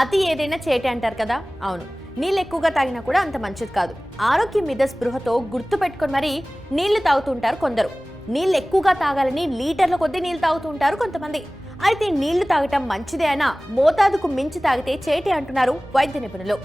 అతి ఏదైనా చేటే అంటారు కదా? అవును. నీళ్ళు ఎక్కువగా తాగినా కూడా అంత మంచిది కాదు. ఆరోగ్యం మీద స్పృహతో గుర్తు పెట్టుకొని మరీ నీళ్ళు తాగుతుంటారు కొందరు. నీళ్ళు ఎక్కువగా తాగాలని లీటర్ల కొద్దీ నీళ్ళు తాగుతుంటారు కొంతమంది. అయితే నీళ్ళు తాగటం మంచిదే అయినా మోతాదుకు మించి తాగితే చేటి అంటున్నారు వైద్య నిపుణులు.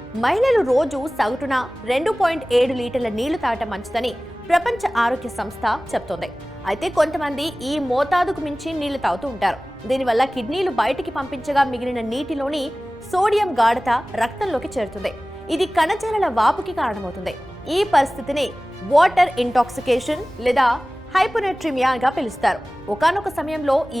మహిళలు రోజు సగటున రెండు పాయింట్ ఏడు లీటర్ల నీళ్ళు తాగటం మంచిదని ప్రపంచ ఆరోగ్య సంస్థ చెప్తోంది. అయితే కొంతమంది ఈ మోతాదుకు మించి నీళ్ళు తాగుతూ ఉంటారు. దీనివల్ల కిడ్నీలు బయటికి పంపించగా మిగిలిన నీటిలోని సోడియం గాఢత రక్తంలోకి చేరుతుంది. ఇది కణజాలాల వాపుకి కారణమవుతుంది. ఈ పరిస్థితిని వాటర్ ఇంటాక్సికేషన్ లేదా హైపోనెట్రిమియాగా పిలుస్తారు. ఒకానొక సమయంలో ఈ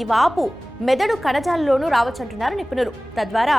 వాపు మెదడు కణజాలలోనూ రావచ్చంటున్నారు నిపుణులు. తద్వారా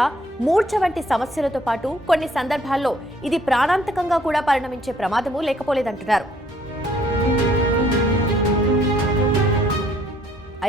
మూర్ఛ వంటి సమస్యలతో పాటు కొన్ని సందర్భాల్లో ఇది ప్రాణాంతకంగా కూడా పరిణమించే ప్రమాదము లేకపోలేదంటున్నారు.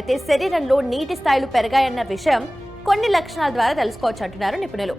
అయితే శరీరంలో నీటి స్థాయిలు పెరిగాయన్న విషయం కొన్ని లక్షణాల ద్వారా తెలుసుకోవచ్చు అంటున్నారు నిపుణులు.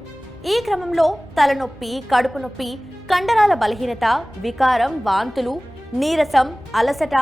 ఈ క్రమంలో తలనొప్పి కడుపు నొప్పి కండరాల బలహీనత వికారం వాంతులు నీరసం అలసట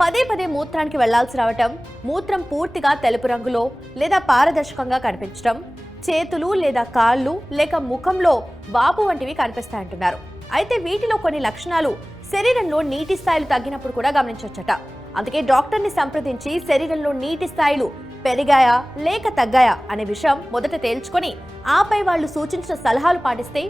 పదే పదే మూత్రానికి వెళ్ళాల్సి రావటం మూత్రం పూర్తిగా తెలుపు రంగులో లేదా పారదర్శకంగా కనిపించడం చేతులు లేదా కాళ్ళు లేక ముఖంలో వాపు వంటివి కనిపిస్తాయంటున్నారు. అయితే వీటిలో కొన్ని లక్షణాలు శరీరంలో నీటి స్థాయిలు తగ్గినప్పుడు కూడా గమనించవచ్చట. అందుకే డాక్టర్ని సంప్రదించి శరీరంలో నీటి స్థాయిలు పెరిగాయా లేక తగ్గాయా అనే విషయం మొదట తేల్చుకొని ఆపై వాళ్ళు సూచించిన సలహాలు పాటిస్తే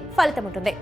ఫలితం ఉంటుంది.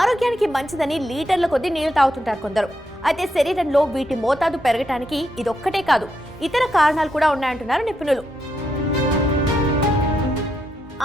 ఆరోగ్యానికి మంచిదని లీటర్ల కొద్దీ నీళ్ళు తాగుతుంటారు కొందరు. అయితే శరీరంలో వీటి మోతాదు పెరగటానికి ఇదొక్కటే కాదు ఇతర కారణాలు కూడా ఉన్నాయంటున్నారు నిపుణులు.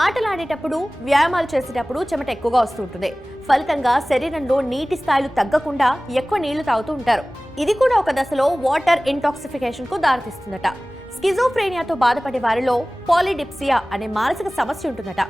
ఆటలాడేటప్పుడు వ్యాయామాలు చేసేటప్పుడు చెమట ఎక్కువగా వస్తుంటుంది. ఫలితంగా శరీరంలో నీటి స్థాయిలు తగ్గకుండా ఎక్కువ నీళ్ళు తాగుతూ ఉంటారు. ఇది కూడా ఒక దశలో వాటర్ ఇంటాక్సిఫికేషన్కు దారితీస్తుందట. స్కిజోఫ్రేనియాతో బాధపడే వారిలో పాలిడిప్సియా అనే మానసిక సమస్య ఉంటుందట.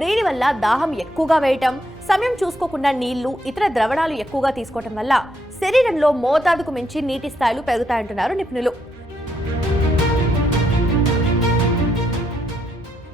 దీని వల్ల దాహం ఎక్కువగా వేయటం సమయం చూసుకోకుండా నీళ్ళు ఇతర ద్రవణాలు ఎక్కువగా తీసుకోవటం వల్ల శరీరంలో మోతాదుకు మించి నీటి స్థాయిలు పెరుగుతాయంటున్నారు నిపుణులు.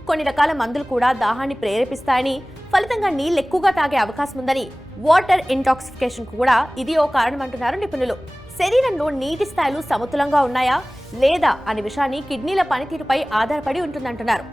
కొన్ని రకాల మందులు కూడా దాహాన్ని ప్రేరేపిస్తాయని ఫలితంగా నీళ్ళు ఎక్కువగా తాగే అవకాశం ఉందని వాటర్ ఇంటాక్సిఫికేషన్ కూడా ఇది ఓ కారణం అంటున్నారు నిపుణులు. శరీరంలో నీటి స్థాయిలు సమతులంగా ఉన్నాయా లేదా అనే విషయాన్ని కిడ్నీల పనితీరుపై ఆధారపడి ఉంటుందంటున్నారు.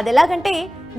అదెలాగంటే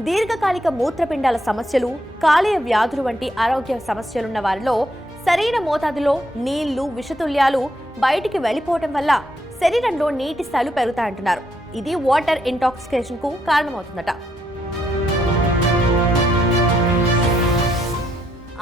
దీర్ఘకాలిక మూత్రపిండాల సమస్యలు కాలేయ వ్యాధులు వంటి ఆరోగ్య సమస్యలున్న వారిలో సరైన మోతాదులో నీళ్ళు విషతుల్యాలు బయటికి వెళ్ళిపోవటం వల్ల శరీరంలో నీటి స్థాయిలు పెరుగుతాయంటున్నారు. ఇది వాటర్ ఇంటాక్సికేషన్కు కారణమవుతుందట.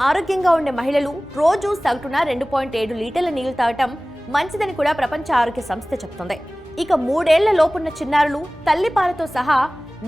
ఆరోగ్యంగా ఉండే మహిళలు రోజు సగటున రెండు పాయింట్ ఏడు లీటర్ల నీళ్ళు తాగటం మంచిదని కూడా ప్రపంచ ఆరోగ్య సంస్థ చెప్తుంది. ఇక మూడేళ్ళ లోపున్న చిన్నారులు తల్లిపాలతో సహా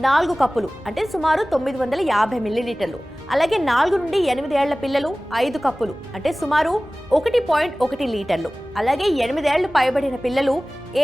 నాలుగు కప్పులు అంటే సుమారు తొమ్మిది వందల యాభై మిల్లీలీటర్లు. అలాగే నాలుగు నుండి ఎనిమిది ఏళ్ళ పిల్లలు ఐదు కప్పులు అంటే సుమారు ఒకటి పాయింట్ ఒకటి లీటర్లు. అలాగే ఎనిమిదేళ్ళు పైబడిన పిల్లలు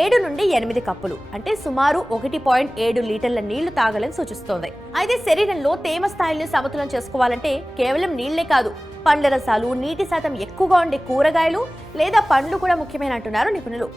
ఏడు నుండి ఎనిమిది కప్పులు అంటే సుమారు ఒకటి పాయింట్ ఏడు లీటర్ల నీళ్ళు తాగాలని సూచిస్తోంది. అయితే శరీరంలో తేమ స్థాయిల్ని సమతులం చేసుకోవాలంటే కేవలం నీళ్ళే కాదు పండ్ల రసాలు నీటి శాతం ఎక్కువగా ఉండే కూరగాయలు లేదా పండ్లు కూడా ముఖ్యమైన అంటున్నారు నిపుణులు.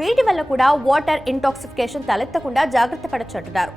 వీటి వల్ల కూడా వాటర్ ఇంటాక్సిఫికేషన్ తలెత్తకుండా జాగ్రత్త పడచ్చు అంటున్నారు.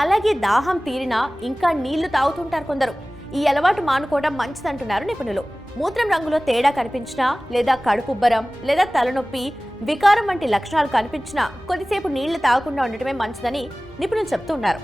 అలాగే దాహం తీరినా ఇంకా నీళ్ళు తాగుతుంటారు కొందరు. ఈ అలవాటు మానుకోవడం మంచిదంటున్నారు నిపుణులు. మూత్రం రంగులో తేడా కనిపించినా లేదా కడుపుబ్బరం లేదా తలనొప్పి వికారం వంటి లక్షణాలు కనిపించినా కొద్దిసేపు నీళ్ళు తాగకుండా ఉండటమే మంచిదని నిపుణులు చెప్తున్నారు